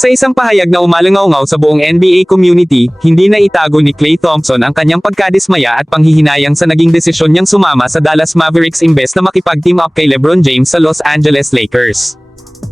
Sa isang pahayag na umalangaw sa buong NBA community, hindi na itago ni Klay Thompson ang kanyang pagkadismaya at panghihinayang sa naging desisyon niyang sumama sa Dallas Mavericks imbes na makipag-team up kay LeBron James sa Los Angeles Lakers.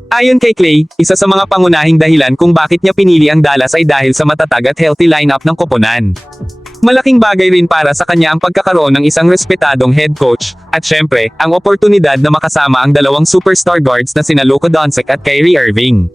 Ayon kay Klay, isa sa mga pangunahing dahilan kung bakit niya pinili ang Dallas ay dahil sa matatag at healthy lineup ng koponan. Malaking bagay rin para sa kanya ang pagkakaroon ng isang respetadong head coach, at syempre, ang oportunidad na makasama ang dalawang superstar guards na sina Luka Doncic at Kyrie Irving.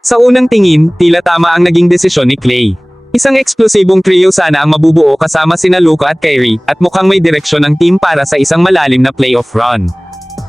Sa unang tingin, tila tama ang naging desisyon ni Clay. Isang eksplosibong trio sana ang mabubuo kasama sina Luka at Kyrie, at mukhang may direksyon ang team para sa isang malalim na playoff run.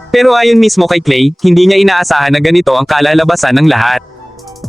Pero ayon mismo kay Clay, hindi niya inaasahan na ganito ang kalalabasan ng lahat.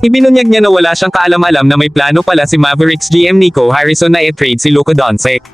Ibinunyag niya na wala siyang kaalam-alam na may plano pala si Mavericks GM Nico Harrison na i-trade si Luka Doncic.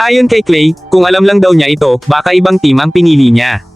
Ayon kay Clay, kung alam lang daw niya ito, baka ibang team ang pinili niya.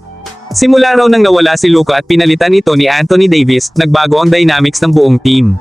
Simula raw nang nawala si Luka at pinalitan ito ni Anthony Davis, nagbago ang dynamics ng buong team.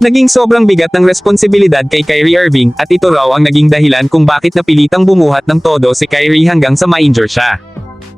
Naging sobrang bigat ng responsibilidad kay Kyrie Irving, at ito raw ang naging dahilan kung bakit napilitang bumuhat ng todo si Kyrie hanggang sa ma-injure siya.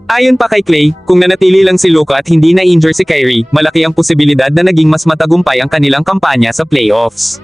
Ayon pa kay Clay, kung nanatili lang si Luka at hindi na-injure si Kyrie, malaki ang posibilidad na naging mas matagumpay ang kanilang kampanya sa playoffs.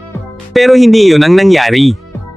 Pero hindi iyon ang nangyari.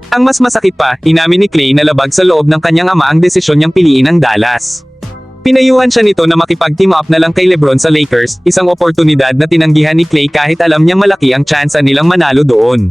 Ang mas masakit pa, inamin ni Clay na labag sa loob ng kanyang ama ang desisyon niyang piliin ang Dallas. Pinayuhan siya nito na makipag-team up na lang kay Lebron sa Lakers, isang oportunidad na tinanggihan ni Clay kahit alam niyang malaki ang tsansa nilang manalo doon.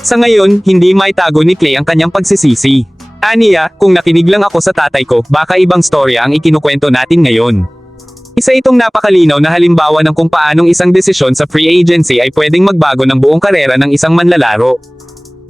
Sa ngayon, hindi maitago ni Clay ang kanyang pagsisisi. Aniya, kung nakinig lang ako sa tatay ko, baka ibang storya ang ikinukwento natin ngayon. Isa itong napakalinaw na halimbawa ng kung paanong isang desisyon sa free agency ay pwedeng magbago ng buong karera ng isang manlalaro.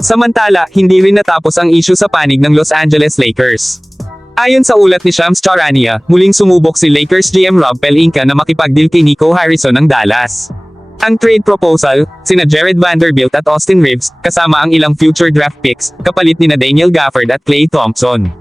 Samantala, hindi rin natapos ang issue sa panig ng Los Angeles Lakers. Ayon sa ulat ni Shams Charania, muling sumubok si Lakers GM Rob Pelinka na makipag-deal kay Nico Harrison ng Dallas. Ang trade proposal, sina Jared Vanderbilt at Austin Reeves, kasama ang ilang future draft picks, kapalit ni na Daniel Gafford at Klay Thompson.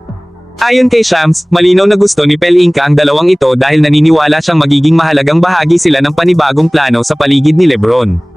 Ayon kay Shams, malinaw na gusto ni Pelinka ang dalawang ito dahil naniniwala siyang magiging mahalagang bahagi sila ng panibagong plano sa paligid ni Lebron.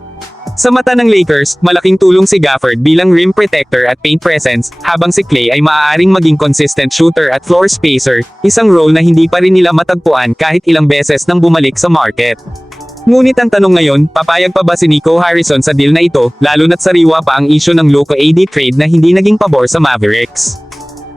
Sa mata ng Lakers, malaking tulong si Gafford bilang rim protector at paint presence, habang si Clay ay maaaring maging consistent shooter at floor spacer, isang role na hindi pa rin nila matagpuan kahit ilang beses nang bumalik sa market. Ngunit ang tanong ngayon, papayag pa ba si Nico Harrison sa deal na ito, lalo na't sariwa pa ang issue ng Luka AD trade na hindi naging pabor sa Mavericks.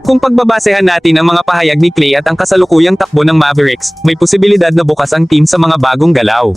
Kung pagbabasehan natin ang mga pahayag ni Clay at ang kasalukuyang takbo ng Mavericks, may posibilidad na bukas ang team sa mga bagong galaw.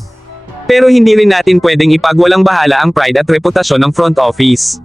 Pero hindi rin natin pwedeng ipagwalang bahala ang pride at reputasyon ng front office.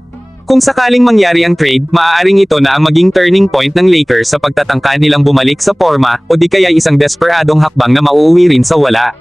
Kung sakaling mangyari ang trade, maaaring ito na ang maging turning point ng Lakers sa pagtatangka nilang bumalik sa forma, o di kaya isang desperadong hakbang na mauuwi rin sa wala.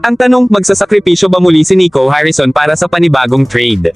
Ang tanong, magsasakripisyo ba muli si Nico Harrison para sa panibagong trade?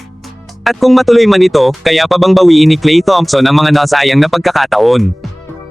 At kung matuloy man ito, kaya pa bang bawiin ni Klay Thompson ang mga nasayang na pagkakataon?